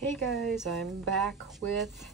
Hey guys, I'm back with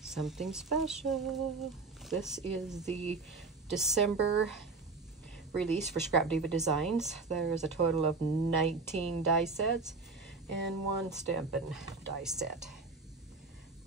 something special. This is the December release for Scrap Diva Designs. There's a total of 19 die sets and one Stampin' die set.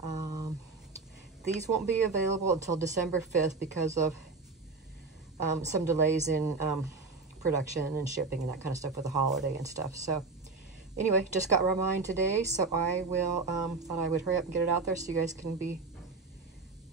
Um, these won't be available until December 5th because of um, some delays in um, production and shipping and that kind of stuff with the holiday and stuff. So anyway, just got my mind today, so I will, um, thought I would hurry up and get it out there so you guys can be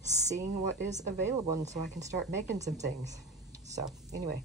seeing what is available and so I can start making some things. So anyway,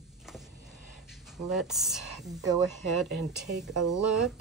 let's go ahead and take a look.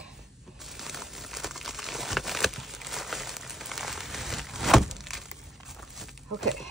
Okay,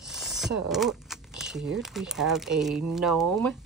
so cute. We have a gnome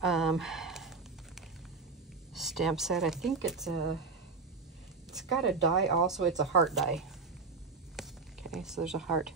um, stamp set. I think it's a, it's got a die also. It's a heart die. Okay, so there's a heart,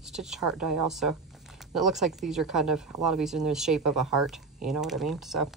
stitched heart die also. And it looks like these are kind of, a lot of these are in the shape of a heart. You know what I mean? So,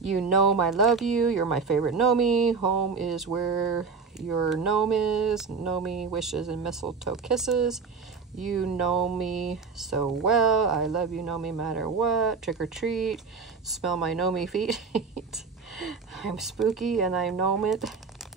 you know I love you. You're my favorite Nomi. Home is where your gnome is. Nomi wishes and mistletoe kisses. You know me so well. I love you, know me matter what. Trick or treat. Smell my Nomi feet. I'm spooky and I know it.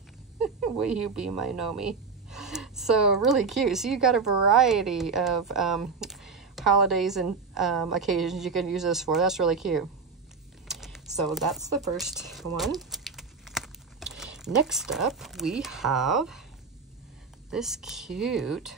Will you be my Nomi? So really cute. So you got a variety of um, holidays and um, occasions you can use this for. That's really cute. So that's the first one. Next up, we have this cute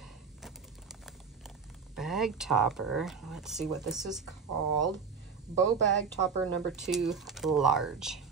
bag topper. Let's see what this is called. Bow bag topper number two, large.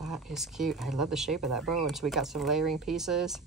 That is cute. I love the shape of that bow. And so we got some layering pieces.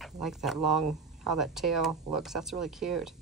I like that long, how that tail looks. That's really cute.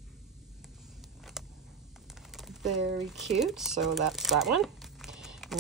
Very cute. So that's that one.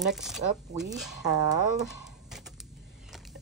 Next up, we have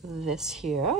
this here,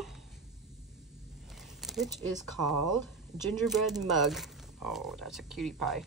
which is called Gingerbread Mug. Oh, that's a cutie pie.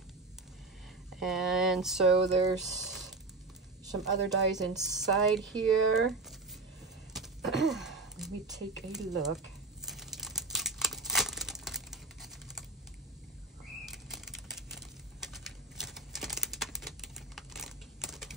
And so there's some other dies inside here. Let me take a look.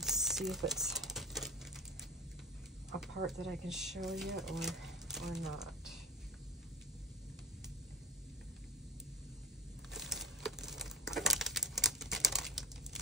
See if it's a part that I can show you or, or not.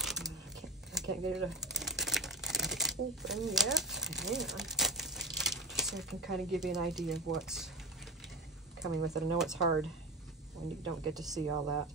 I can't I can't get it open yet. Hang on. So I can kind of give you an idea of what's coming with it. I know it's hard when you don't get to see all that.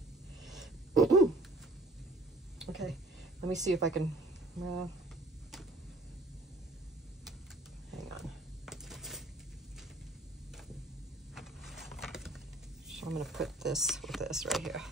okay, let me see if I can, uh, hang on. So I'm going to put this with this right here.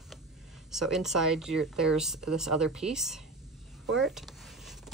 So inside your, there's this other piece for it.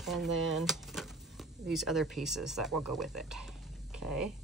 And then these other pieces that will go with it. Okay.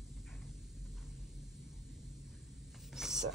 So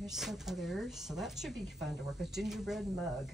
there's some others. So that should be fun to work with. Gingerbread mug.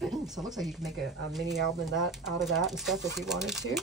so it looks like you can make a, a mini album that out of that and stuff if you wanted to.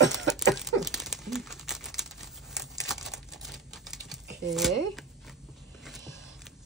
okay.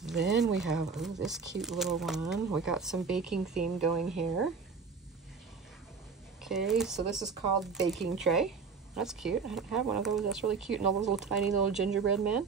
Then we have oh, this cute little one. We got some baking theme going here. Okay, so this is called baking tray. That's cute. I have one of those. That's really cute. And all those little tiny little gingerbread men.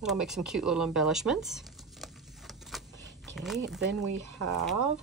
That'll make some cute little embellishments. Okay, then we have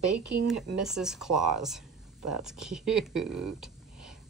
Baking Mrs. Claus. That's cute.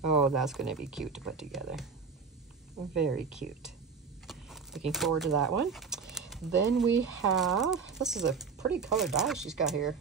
Oh, that's going to be cute to put together. Very cute. Looking forward to that one. Then we have, this is a pretty colored die she's got here.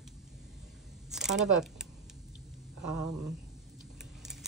It's kind of a, um,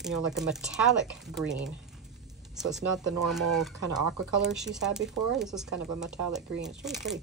you know, like a metallic green. So it's not the normal kind of aqua color she's had before. This is kind of a metallic green. It's really pretty.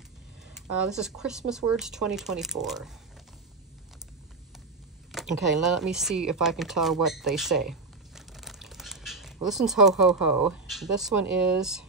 Uh, this is Christmas Words 2024. Okay, let me see if I can tell what they say. Well, this one's ho ho ho. This one is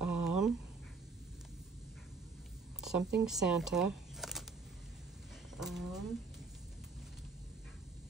um, something Santa. Um,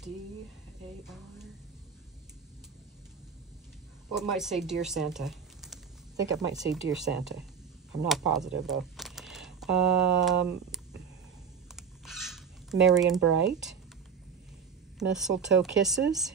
D A R. Well, it might say Dear Santa. I think it might say Dear Santa. I'm not positive, though. Um, Merry and Bright. Mistletoe Kisses.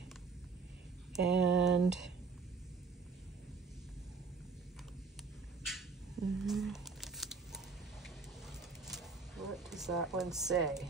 And... Mm -hmm. What does that one say?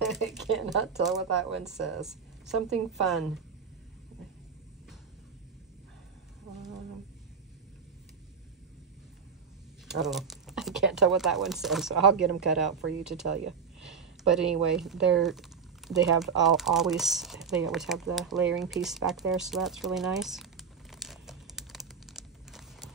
I cannot tell what that one says. Something fun. Um, I don't know. I can't tell what that one says, so I'll get them cut out for you to tell you. But anyway, they're they have all, always they always have the layering piece back there, so that's really nice.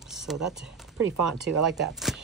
So that's pretty font too. I like that.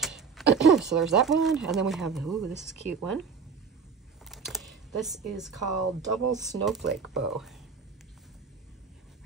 so there's that one, and then we have ooh, this is cute one. This is called Double Snowflake Bow.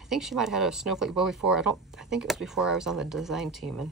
I think she might have had a snowflake bow before. I don't, I think it was before I was on the design team. And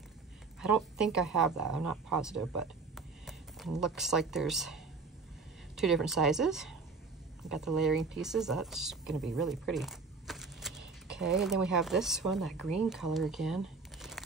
I don't think I have that. I'm not positive, but looks like there's two different sizes. Got the layering pieces. That's going to be really pretty. Okay, and then we have this one, that green color again.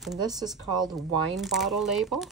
And this is called Wine Bottle Label.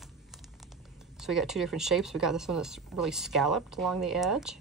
We got two different shapes. We got this one that's really scalloped along the edge.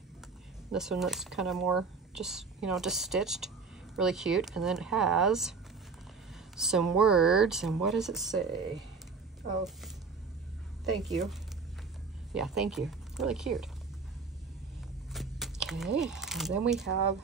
This one that's kind of more just, you know, just stitched. Really cute. And then it has some words. And what does it say? Oh, thank you. Yeah, thank you. Really cute. Okay, and then we have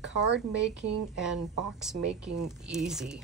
card making and box making easy.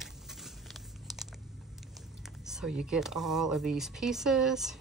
So you get all of these pieces,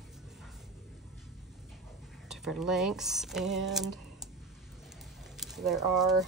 different lengths, and there are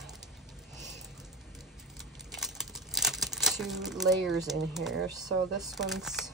two layers in here. So this one's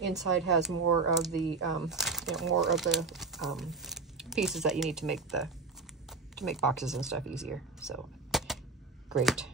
inside has more of the um, you know, more of the um, pieces that you need to make the to make boxes and stuff easier. So great.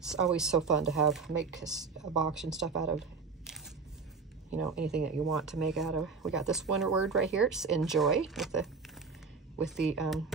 It's always so fun to have make a box and stuff out of you know anything that you want to make out of. We got this one word right here. It's enjoy with the with the um,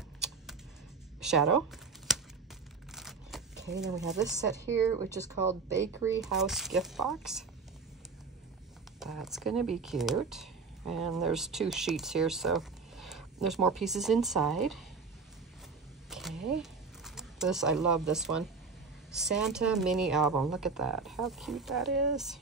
shadow. Okay, then we have this set here, which is called Bakery House Gift Box. That's going to be cute. And there's two sheets here, so there's more pieces inside. Okay. This, I love this one. Santa mini album. Look at that. How cute that is.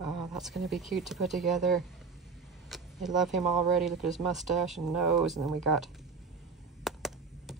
Oh, that's going to be cute to put together. I love him already. Look at his mustache and nose. And then we got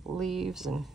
leaves and,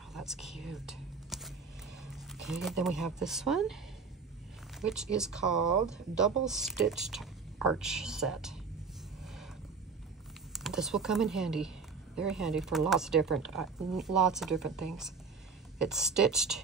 oh, that's cute. Okay, then we have this one, which is called Double Stitched Arch Set. This will come in handy, very handy for lots of different, uh, lots of different things. It's stitched.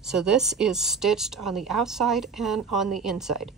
So this is stitched on the outside and on the inside.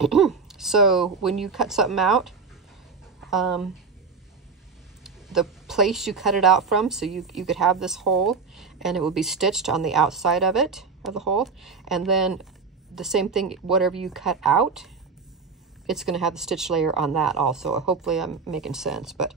So when you cut something out, um, the place you cut it out from, so you, you could have this hole and it would be stitched on the outside of it, of the hole. And then the same thing, whatever you cut out, it's going to have the stitch layer on that also. Hopefully I'm making sense, but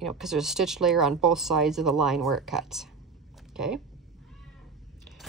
you know, because there's a stitch layer on both sides of the line where it cuts. Okay.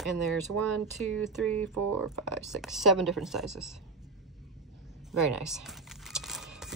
And there's one, two, three, four, five, six, seven different sizes. Very nice.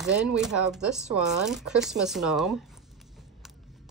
Then we have this one, Christmas Gnome.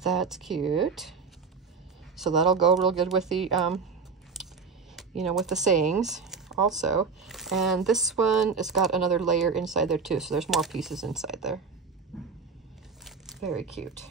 That's cute. So that'll go real good with the, um, you know, with the sayings also. And this one has got another layer inside there too, so there's more pieces inside there. Very cute.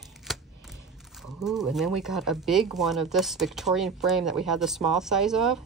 Ooh, and then we got a big one of this Victorian frame that we had the small size of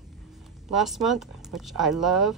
last month, which I love.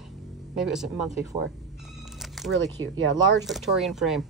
Maybe it was a month before. Really cute. Yeah, large Victorian frame.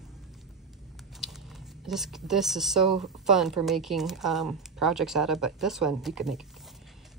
This, this is so fun for making um, projects out of, but this one, you could make,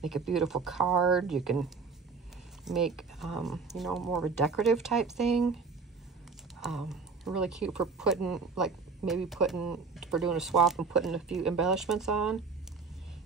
make a beautiful card. You can make, um, you know, more of a decorative type thing. Um, really cute for putting, like, maybe putting, for doing a swap and putting a few embellishments on.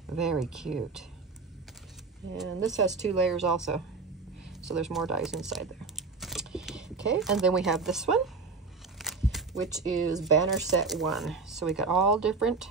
Very cute. And this has two layers also. So there's more dies inside there. Okay, and then we have this one. which is banner set one. So we got all different,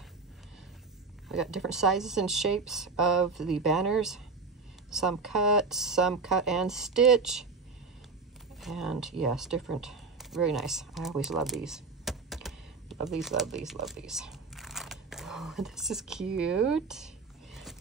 we got different sizes and shapes of the banners. Some cut, some cut and stitch. And yes, different, very nice. I always love these. Love these, love these, love these. Oh, this is cute.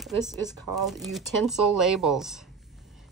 This is called utensil labels.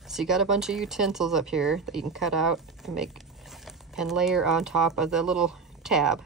So you got a bunch of utensils up here that you can cut out and make and layer on top of the little tab.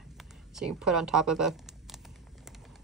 So you can put on top of a,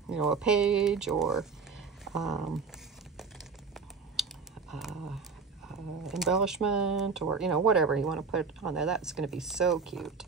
you know, a page or um, uh, uh, embellishment or, you know, whatever you want to put on there. That's going to be so cute.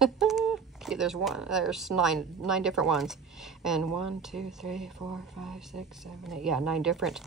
okay, there's one, there's nine, nine different ones. And one, two, three, four, five, six, seven, eight. Yeah, nine different.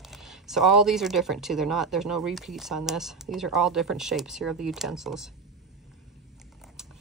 So all these are different too. They're not, there's no repeats on this. These are all different shapes here of the utensils.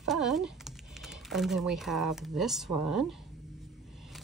Fun. And then we have this one,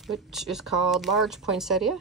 which is called Large Poinsettia.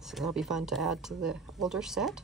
So that'll be fun to add to the older set.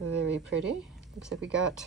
Very pretty. Looks like we got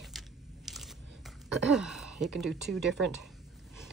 you can do two different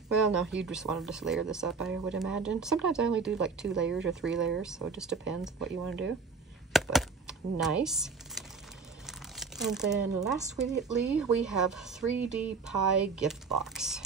well no you just want to just layer this up I would imagine. Sometimes I only do like two layers or three layers so it just depends what you want to do. But nice. And then lastly we have 3D pie gift box.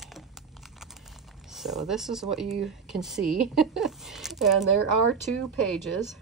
So this is what you can see and there are two pages.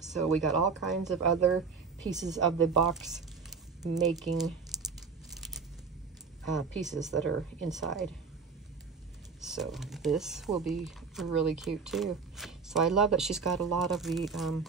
So we got all kinds of other pieces of the box making uh, pieces that are inside. So this will be really cute too. So I love that she's got a lot of the, um,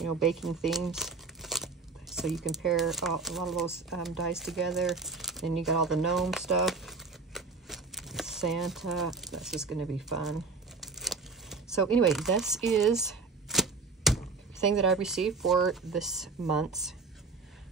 you know, baking themes. So you can pair all, a lot of those um, dies together. Then you got all the gnome stuff. Santa. This is going to be fun. So anyway, this is thing that I received for this month's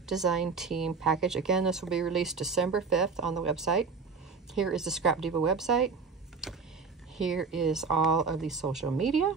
design team package. Again, this will be released December 5th on the website. Here is the Scrap Diva website. Here is all of the social media.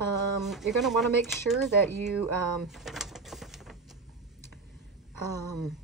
Um, you're going to want to make sure that you um, um,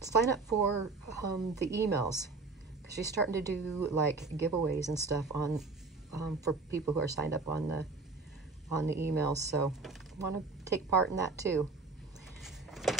sign up for um, the emails because she's starting to do like giveaways and stuff on um, for people who are signed up on the on the emails. So want to take part in that too.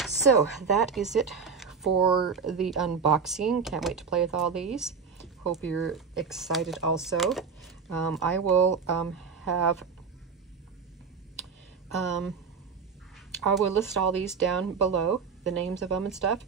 So that is it for the unboxing. Can't wait to play with all these. Hope you're excited also. Um, I will um, have, um, I will list all these down below, the names of them and stuff,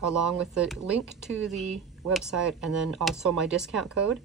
along with the link to the website and then also my discount code.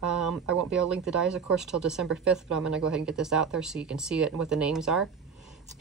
Um, I won't be able to link the dies, of course, till December 5th, but I'm going to go ahead and get this out there so you can see it and what the names are.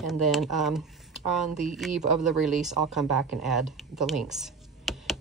And then um, on the eve of the release, I'll come back and add the links,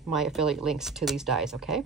my affiliate links to these dies, okay?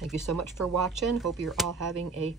Thank you so much for watching. Hope you're all having a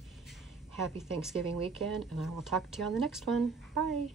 happy Thanksgiving weekend, and I will talk to you on the next one. Bye.